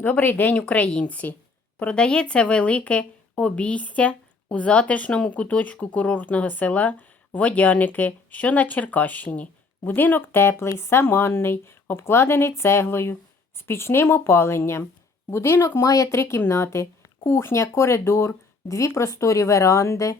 Добрий день, українці! Продається велике обійстя у затишному куточку курортного села Водяники, що на Черкащині. Будинок теплий, саманний, обкладений цеглою, з пічним опаленням. Будинок має три кімнати: кухня, коридор, дві просторі веранди.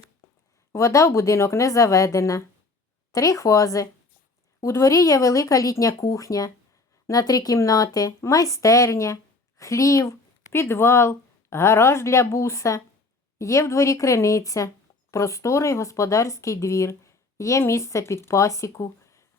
Вода в будинок не заведена. Три хвази. У дворі є велика літня кухня на три кімнати, майстерня, хлів, підвал, гараж для буса. Є в дворі криниця, просторий господарський двір, є місце під пасіку,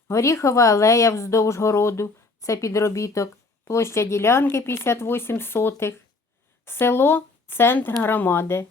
горіхова алея вздовж городу, це підробіток, площа ділянки 58 сотих, село центр громади.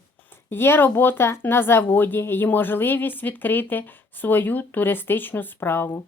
Є робота на заводі і можливість відкрити свою туристичну справу.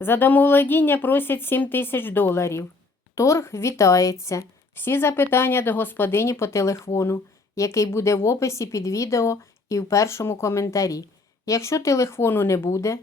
За домоволодіння просять 7 тисяч доларів. Торг вітається. Всі запитання до господині по телефону, який буде в описі під відео і в першому коментарі. Якщо телефону не буде,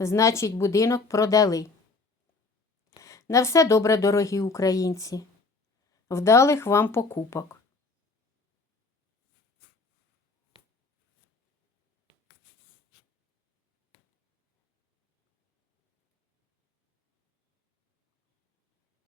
значить будинок продали. На все добре, дорогі українці. Вдалих вам покупок.